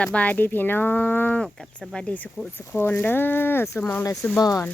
สบายดีพี่น้องกับสบายดีสุขุสุคนเด้อสมองและสุบอน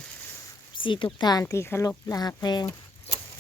สีทุกทานที่เคารพและหักแพง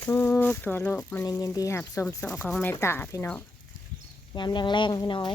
ทุกทั่วโลกมันยินดีหับสมสองของแม่ตาพี่น้องยามแรงๆพี่น้อย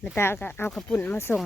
แม่ตาก็เอากระปุ่นมาส่ง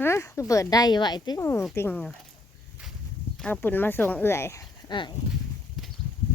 ฮะคือเปิดได้ไหวติ้งติ้งเอากระปุ่นมาส่งเอื่อยอ้าย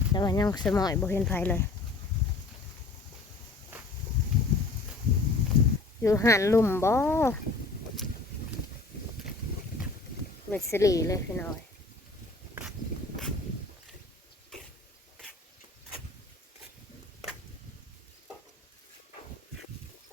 แต่ว่ายังสมอยบ่เห็นไผเลย อยู่หันลุ่มบ่เม็ดสิรีเลยพี่น้อย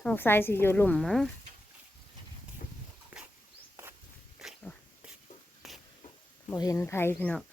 ห้องไซสิอยู่หลุมมั้งบ่เห็นไผพี่น้อง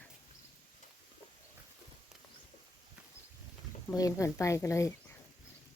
บ่เห็นเพิ่นไปก็เลย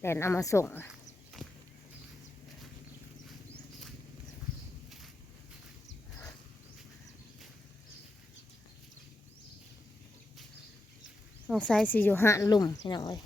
แดนเอามาส่ง สงสัยสิอยู่หาลุ่มพี่น้องเอ้ย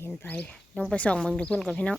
เห็นไผลงไปส่องเบิ่งดูพุ่นก่อนพี่น้อง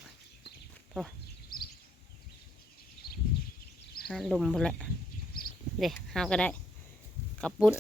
โอ้หาลุ่มหมดแหละเดี๋ยวหาก็ได้กับปุ่น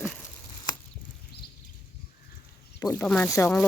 ปุ่นประมาณสองโล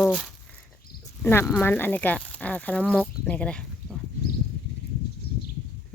น้ำมันอันนี้ก็อ่าขนมมกนี่ก็ได้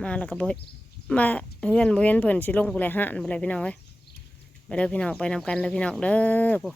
มาแล้วก็บ่มาเฮือนบ่เห็นเพิ่นสิลงผู้ใดห้านผู้ใดพี่น้องเอ้ยไปเด้อพี่น้องไปนำกันเด้อพี่น้องเด้อผู้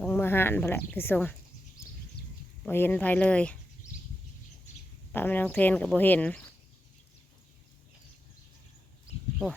ลงมือห้านผู้แหละคือส่งบ่เห็นไผเลยป้าแม่น้องเทนก็บ่เห็นโอ้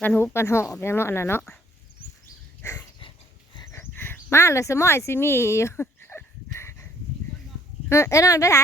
กันหุบกันหอบอย่างเนาะน่ะเนาะมาเลยสมอยสิมีอยู่เออเอ้ยนอนไปไหน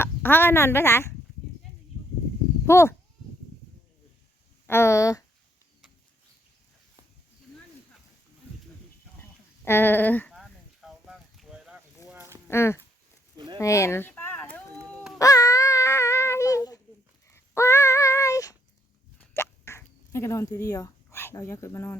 เขาเขาเอานอนไปไหนผู้เออ เอออืมเห็นว้ายว้ายให้กันนอนทีเดียวเราอยากเกิดมานอน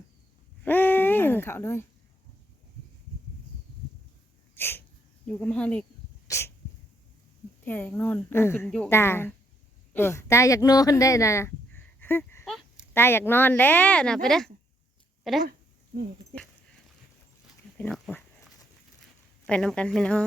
เอ้ยหาเขาเลยอยู่กับมหาเล็ก แท่อยากนอนเอาขึ้นโยกตานอนเออตาอยากนอนได้นะนะตาอยากนอนแล้วนะไปเด้อไปเด้อนี่พี่น้องไปนำกันพี่น้อง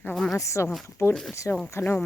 เอามาส่งขาวปุ้นส่งขนม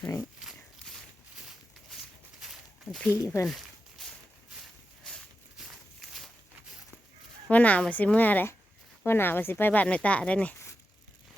ให้พี่เพิ่นว่าหนาวมาสิเมื่อไรว่าหนาวมาสิไปบ้านไม่ตาได้นี่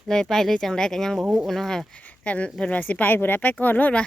เลยไปเลยจังได้กันยังบ่ฮู้เนาะค่ะกันเพิ่นว่าสิไปผู้ใดไปก่อนรถวะ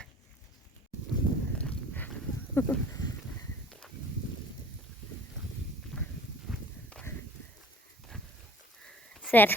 เสร็จ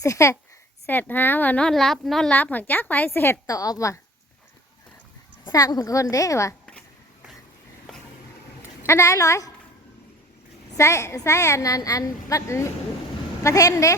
เสร็จเสร็จหาว่านอนรับนอนรับหักจักไปเสร็จตอบว่ะสั่งคนเด้ว่ะอันใดร้อยใส่ใส่อันอันอันประประเทศเด้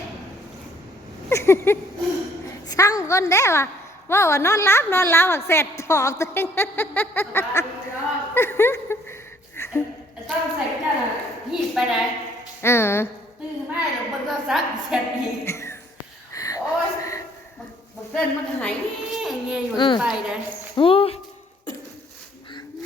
สั่งคนเด้ว่ะว่าว่านอนรับนอนรับหักเสร็จตอบตัวเองต้องใส่ก็ได้หีบไปไหนเออตื่นมาเดี๋ยวมันก็ซักเสร็จอีกโอ้ยบักเต้นมันก็หายเงี้ยเงี้ยอยู่ไปนะโอ้ย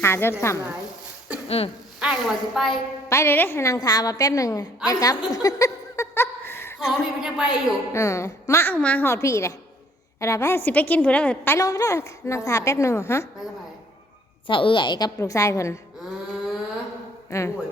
หาจนขหลายำอืมอ้ายว่าสิไป ไปเลยเด้นางถามมาแป๊บหนึ่งไปครับ หอมีมันจะไปอยู่เออมาเอามาหอดพี่เลยอะไรไปสิไปกินผู้ใดไปไปเลยไปเลยนางถามแป๊บหนึ่งฮะไปกับไปสาวเอื้อยกับลูกชายคนอ่าอืมโอ้ย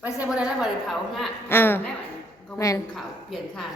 ไปเซบนแล้วบริเผาฮะอ่าแล้วอันนี้ก็แม่มันนข่าวเปลี่ยนทาง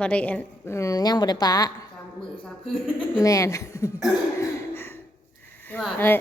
บริเอนอืมยังบริป้าสามมือสามคืนแม่นใช่ป่ะเอ้ย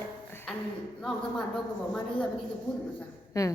อันนอกสมานเราก็บอกมาเรื่อยไม่ได้จะพูดมาสักอืม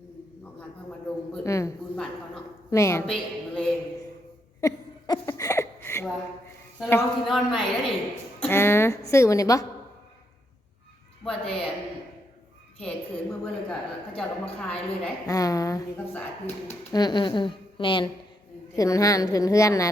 อืมนอกงานพังมาดงเบิดอืมบุญบ้านเขาเนาะ แม่นเปะมาเลยว่าสลองที่นอนใหม่แล้วนี่อ่าซื้อวันนี้บ่ว่าแต่อันแขกเขินเมื่อเมื่อเลยก็เขาเจ้าก็มาคายเลยได้อ่ามีคำสาคืออืมอืมอืมแม่นขึ้นห้านขึ้นเฮือนนะ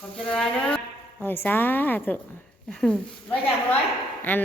ขอบใจหลายเด้อโอ้ยสาธุร้อยอย่างร้อยอัน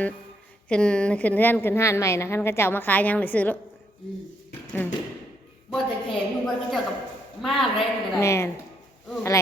ขึ้นขึ้นเทือนขึ้นห้านใหม่นะคันเขาเจ้ามาขายยังเลยซื้อแล้วอืมอืมบ่แต่แขกมึงบ่ก็เจอกับ มาอะไรนี่ก็ได้แม่นเอออะไร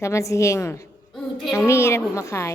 ก็มันสิเฮงเออเจ๊น้องมีได้ผมมาขาย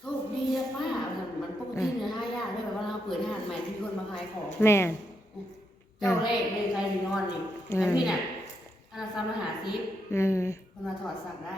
โชคดีมากมันปกติเนี่ยห้ายากด้วยแบบว่าเราเปิดห้างใหม่ที่คนมาขายของแม่นเจ้าเลขเลยใครที่นอนนี่อืมไอ้พี่น่ะอันละซ้ำมาหาซิปอืมคนมาถอดสับได้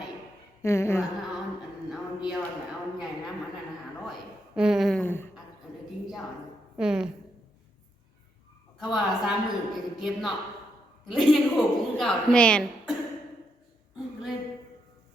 อืมแต่อืมว่าถ้าเอาอันเอาอันเดียวอันเอาอันใหญ่น้ำมันอันหาร้อยอืมอืมอันอันทิ้งเจ้าอันอืมเขาว่าสามหมื่นจะเก็บเนาะ เลยยังโหกเก่าแม่นเลย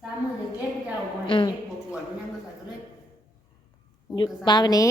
สามหมื่นจะเก็บเจ้าบ่ให้อืมเก็บบวกวนมันยังมาใส่ก็เลยอยู่ป้าวันนี้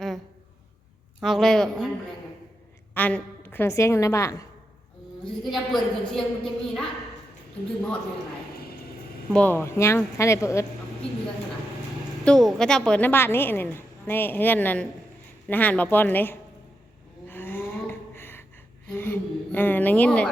อืมออกเลยว่าอันอะไรนะอันเครื่องเสียงอยู่ในบ้านเออก็จะเปิดเครื่องเสียงมันจะมีนะถึงถึงมาหอดเป็นไรบ่ยังถ้าได้เปิดเอากินเดือนขนาดตู้ก็จะเปิดในบ้านนี้นี่นะในเฮือนนั่นในห้านบ่ป้อนเลย เออในงิ้นเลย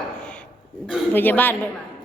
ผู้ใหญ่บ้าน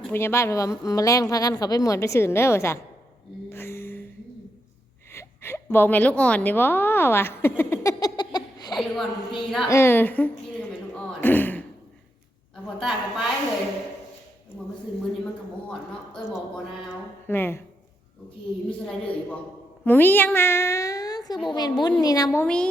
ผู้ใหญ่บ้านเพิ่นว่าแมลงพากันเขาไปหมวนไปสื่นเด้อว่าซั่นบอกแม่ลูกอ่อนดิบ่วะไปลูกอ่อนทุกปีแล้วเออพี่นึงเป็นลูกอ่อนเอาพอตาก็ไปเลยเหมือนมาซื้อมือนี้มันกับโมหอดเนาะเอ้ยบอกบอนาวแม่โอเคมีสไลเดอร์อยู่บอกบ่มีหยังนะ คือบ่แม่นบุญนี่นะบ่มี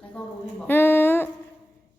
ใครก็รู้ไม่บอกเออ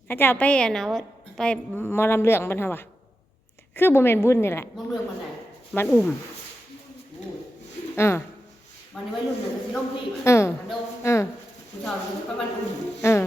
เขาเจ้าไปอันน่ะว่าไปหมอลำเรื่องบันเฮาว่ะคือบ่แม่นบุญนี่แหละมันเรื่องมันไหนมันอุ่มโอ้ยเออมันในวัยรุ่นเนี่ยจะล่มพี่เออมันดมเออผู้ชายจะไปบ้านอุ่นเออ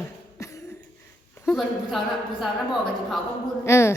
เพื่อนผู้ชายผู้ชายน่ะบอกกับจุเขาก็บุญเออ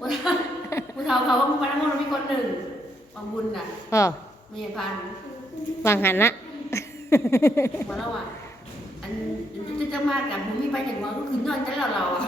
ผู้ชายเขาก็บุญมาทั้งหมดมีคนหนึ่งบางบุญน่ะพอไม่ใช่พันวางหันนะมาแล้วอะ อันจะจะมากับผมมีไปอย่างว่าก็คือนอนจะเราเราอะ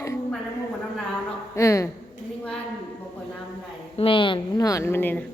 ต้องมาน้ำมูกมาน้ำนาวเนาะเอออันนี้ว่าบอกปล่อยน้ำใดแม่นมันหอนมันนี่นะ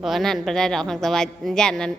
บอกอันนั้นไปได้ดอกหักแต่ว่าย่านนั้น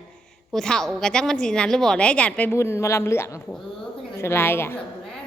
ผู้เฒ่ากะจังมันสินั้นหรือบ่แล้วย่านไปบุญหมาลำเรื่องผู้เออเขาจะสลายกะ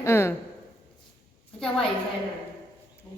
เออเขาจะไหวใส่เลย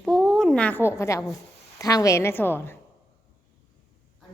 ปูนนาโคเขาจะเอาทางแหวนในโถน่ะอัน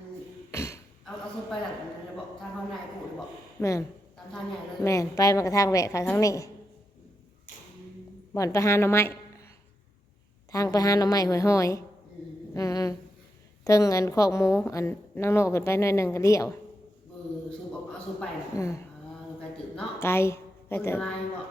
เอาเอาสุดไปหลังจะบอกทางเขานายกูบอก แม่นตามทางใหญ่เลยแม่นไปมันก็ทางแหวะเขาทางนี้บ่อนไปหาหน่อไม้ทางไปหาหน่อไม้หอยหอยอืมๆอืมๆถึงอันคอกหมู อันนั่งโนขึ้นไปหน่อยหนึ่งก็เลี้ยวเออสุบอกเอาสุดไปน่ะอืมเออไปตื่นเนาะไกลไปเติบลายบอก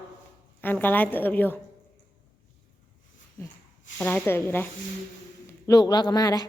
อันก็ไล่เติบอยู่อืมก็ไล่เติบอยู่ได้ลูกเราก็มาได้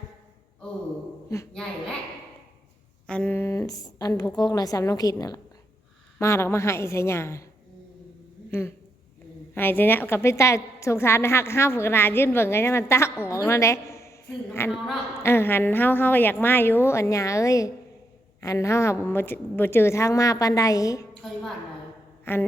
เออใหญ่แหละอันอันผู้โกกนะซ้ำน้องคิดนั่นแหละ มาแล้วก็มาใหายใส่หยาอืมใหายใส่หยากับไปใต้สงสารนะฮักห้าฝึกนายื่นเบิ่งกันยังมันตาออกนั่นเด้ซึ่งน้องเนาะเออหันเฮาเฮาก็อยากมาอยู่อันหยาเอ้ยอันเฮาหาบ่เจบ่เจอทางมาปานใดเคยบ้านไหนอัน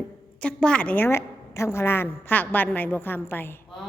จักบ้านอย่างแหละทางพารานภาคบ้านใหม่บ่คำไปอ๋อ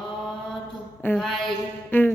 ทุกอืมไทยอืม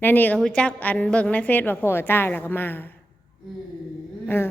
ในนี่ก็รู้จักอันเบิ่งในเฟซว่าพ่อตายแล้วก็มา อืมเออ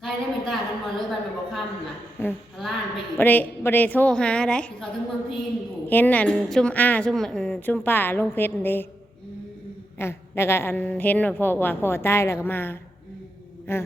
ใครได้ไม่ต่างกันมาเลยบ้านแบบบอกคำนะอืมทะล่านไปอีกบ่ได้บ่ได้โทรหาได้ที่เขาถึงเมืองพีนถูกเห็นอันซุ่มอ้าซุ่มอันซุ่มป้าลงเฟซนั่นเด้อืมอืมอะแล้วก็อันเห็นว่าพ่อว่าพ่อตายแล้วก็มาอืมอะ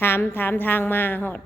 ถามถามทางมาฮอด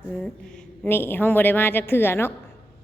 นี่ห้องบ่ได้มาจักเถื่อเนาะ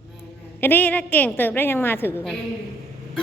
แม่แม่ ก็ดีแล้วเก่งเติบได้ยังมาถือกันเอง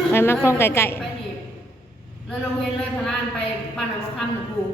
ไปมาคลองไก่ไปดิเลยโรงเรียนเลยทะล่านไปบ้านแบบบอกคำนะถูก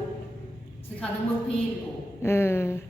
ที่เขาถึงเมืองพีนถูกอืมทาง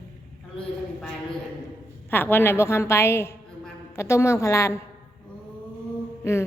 เลยทางนี้ไปเลยอันผากวันไหนบ่คำไป เออมันก็ต้มเมืองพาราน โอ้อืม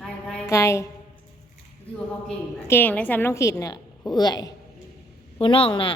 ไกลไกลไกลที่ว่าเขาเก่งนะเก่งได้ซ้ำน้องขิดน่ะผู้เอื่อย ผู้น้องน่ะ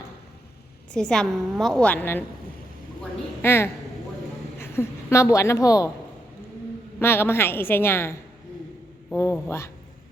สิซ้ำหมออ้วนนั่นวันนี้อะโอ้ยมาบวชนะพ่ออืมมาก็มาใหายอีสัญญาอืมโอ้ว่ะ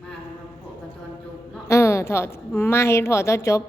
มามาโผล่กระจรจุกเนาะเออถอดมาเห็นพ่อตอนจบ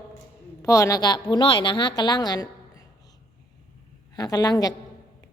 พ่อนะกะผู้น้อยนะฮะกำลังอัน ฮะกำลังอยาก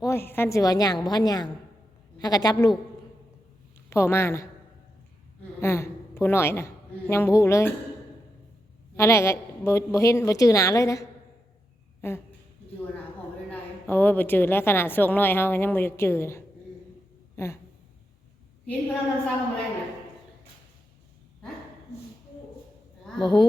โอ้ยขั้นสิว่าหย่างบ่ทันหย่างฮะกะจับลูกพ่อมานะอืมอ่าผู้น้อยนะอืมยังบฮูเลยอะไรก็บ่บ่เห็นบ่จือหนาเลยนะอ่าอยู่นะผมไม่ได้โอ้ยบ่จือแล้วขนาดส่วงน้อยเฮาก็ยังบ่อยากจือนะอะพินพลังงานสร้างทำอะไรนะฮะบ่ฮู้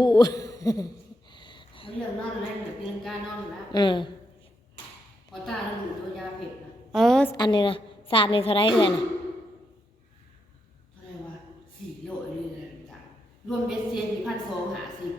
เขาเรื่องนอนแล้วเดี๋ยวปีลังกานอนแล้วอืม พอตาเราอยู่ตัวยาเผ็ดนะเออ อันนี้นะศาสตร์นี่เท่าไรเอ่ยนะเท่าไหร่วะสี่โลเลยนะจ้ะรวมเบสเซียนที่พันสองหาสิบ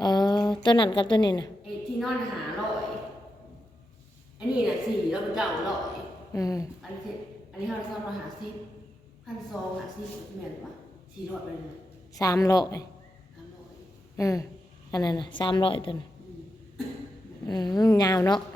เออ ตัวนั้นกับตัวนี้นะไอ้ที่นอนหาร้อยอันนี้น่ะสี่แล้วเป็นเก้าร้อยอืมอันนี้อันนี้เราซ่อมเราหาสิบพันสองหาสิบแม่นปะสี่ร้อยไปเลยสามร้อยสามร้อยอืมอันนั้นนะสามร้อยตัวนะอืมยาวเนาะหน้าคนนี้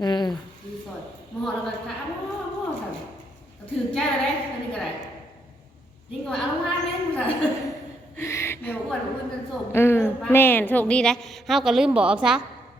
อยู่อืมรีสอร์ทมาหอเราก็ถามว่าพ่อสั่งก็ถือแก้เลยอันนี้ก็ได้นี่ก็เอาลงมาเนี่ยสั่งแมวอ้วนอ้วนเป็นส้มอืมแม่นโชคดีนะเฮาก็ลืมบอกซะ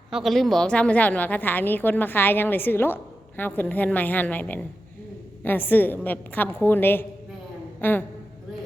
เฮาก็ลืมบอกซะเมื่อเช้านี่ว่าคาถามีคนมาขายยังเลยซื้อรถเฮาขึ้นเฮือนใหม่หันใหม่เป็นอืมอ่าซื้อแบบคำคูณเด้แม่อืมเลย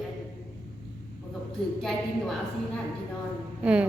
มันก็ถือใจกินกับเอาซีนั่นที่นอนอืม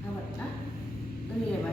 เอาแบบนะก็มีอะไรไหม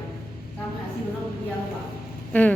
ตามหาซีมันต้องเดียวหรือเปล่า อืม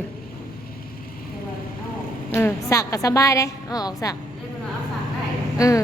แต่ว่าเอาอืมสักก็สบายได้เอาออกสักเล่นมันเอาฝากได้อืม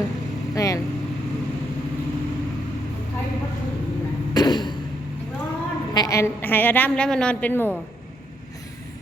แม่นใครก็ถืออยู่นะนอนให้อันให้อดัมแล้วมานอนเป็นหมู่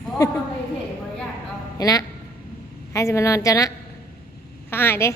โอ้เราไปเทศบริยากเอาเห็นนะให้สิมานอนเจ้านะเขาอายเด้น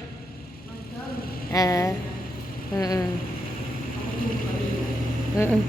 อนเชิงเอออืมอืมเอาไปกินก็ดีอืมอืม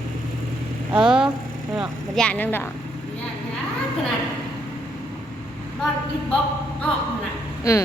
เออไม่หรอกบัดยานนั่งดอกเนี่ยนะ ขนาดนอนอิดบ็อกนอกขนาดอืม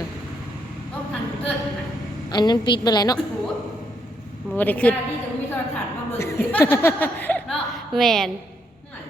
ต้องทันเกิดนะอันนั้นปิดไปเลยเนาะโอ้โหบ่ได้ขึ้นที่จะมีโทรทัศน์มาเบิ่งเนาะแม่นนั่น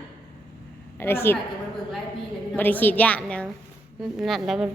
บ่ได้คิดโทรทัศน์จะมาเบิ่งหลายปีเลยพี่น้องบ่ได้ขีดยานหยังนั่นแล้วมัน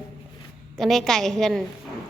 ก็ได้ไก่เฮือน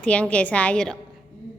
เทียงเกชายอยู่ดอกอืม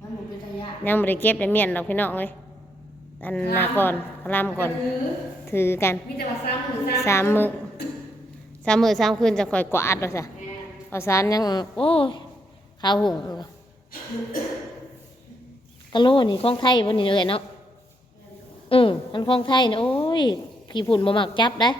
มันหมุนเป็นระยะยังบ่ได้เก็บได้เมียนดอกพี่น้องเอ้ย อันนาก่อนลำก่อน ถือถือกันมีแต่ว่าซ้ำมือสามมือสามมือสามคืนจะคอยกวาดแล้วจ้ะแม่เอาสารยัง โอ้ยข้าวหุงอยู่กะโลนี่ของไทยบนนี่เลยเนาะเอออันของไทยนี่โอ้ยขี้ฝุ่นบ่มักจับได้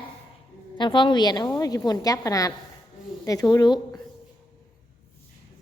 อันของเวียนโอ้ยขี้ฝุ่นจับขนาด แต่ทูรู้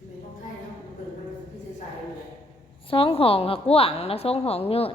เป็นของไทยเนาะเบิ่งมันคือใสๆเลยสองห้องค่ะกว้างแล้วสองห้องเยอะ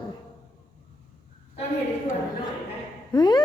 ตอนเห็นส่วนหน่อยนะหืม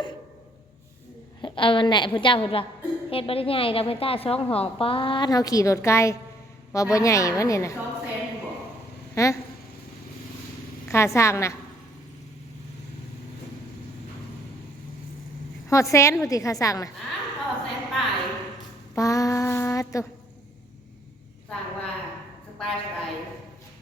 เอาวันไหนพระเจ้าเห็นปะเฮ็ดบ่ได้ใหญ่เราไปต้าสองห้องป้าดเฮาขี่รถไกลว่าบ่ใหญ่วะนี่น่ะสองแสนบอกฮะค่าสร้างนะหอดแสนพุติค่าสร้างนะอ้าวเอาแสนตายป้าดตัวสั่งว่าสบายสบาย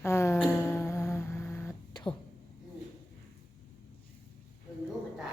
เอ่อโถ เบิ่งรูปตา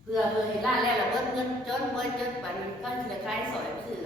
เพื่อเพื่อให้ร้านแล้วเราเบิ้เงินจนเบิ้จนปันก็จะขายสอยซื้อ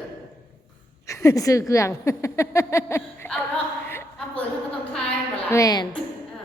ซื้อเครื่อง เอาเนาะเอาเปิดเขาก็ต้องขายมาละแม่น อ่า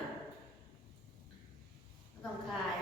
ก็ต้องขาย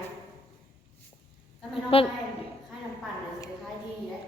ทำไมต้องขายเนี่ยขายน้ำปั่นเนี่ยสิขายดีเลย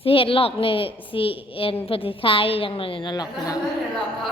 สิเฮ็ดหลอกนี่สิเอ็นเพิ่นสิขายอยังน้อยน่ะหลอกก็นะ ทำไม่ได้หรอกเขา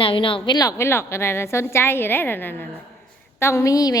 น่ะพี่น้องเป็นหลอกเป็นหลอกกันน่ะสนใจอยู่ได้นั่นน่ะน่ะต้องมีแหม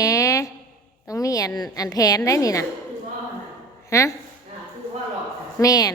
ต้องมีอันอันแผนได้นี่น่ะคือว่าน่ะฮะอ่าคือว่าหลอกอะแม่น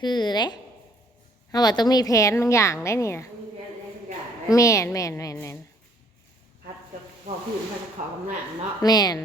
คือเด้เฮาว่าต้องมีแผนบางอย่างได้นี่น่ะมีแฟนในทุกอย่างเลยแม่นแม่นแม่นแม่นพัดกับพอพื้นพัดกับขอกำลังเนาะแม่น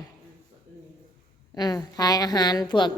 อืมขายอาหารพวก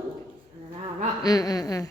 เออเอาเนาะอืมอืมอืม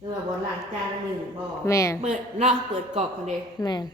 หรือว่าบนล้างจานหนึ่งบ่แม่เปิดเนาะเปิดกรอกคนเดียวแม่น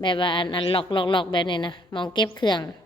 แบบว่าอันอันหลอกหลอกหลอกแบบนี้นะมองเก็บเครื่องแม่น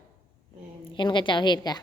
เห็นกระเจ้าเห็ดกะ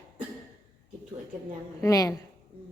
เก็บถ้วยเก็บหยังแม่นอืม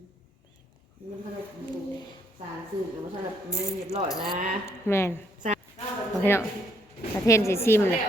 มันก็เลยสารสื่อหรือว่าสำหรับเงินเรียบร้อยนะแม่นโอเคเนาะประเทศสิซิมเลย เอ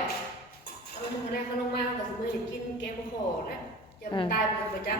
าเงินแรกเขาลงมาก็สมมติกินแกงมะขอนะจะตายมันไปจับ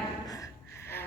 อ่า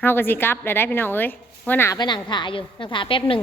เฮาก็สิกลับได้ได้พี่น้องเอ้ยหัวหน้าไปนั่งถ่าอยู่นั่งถ่าแป๊บหนึ่ง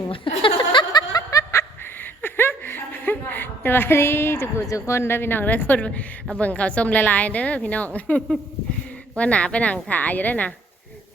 สวัสดีจุกุจุกคนเด้อพี่น้องเด้อคนเอาเบิ่งเขาส้มละลายๆเด้อพี่น้องว่าหนาไปหนังถ่าอยู่ได้นะ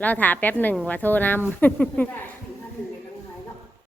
เราถ่าแป๊บหนึ่งว่าโทรนำ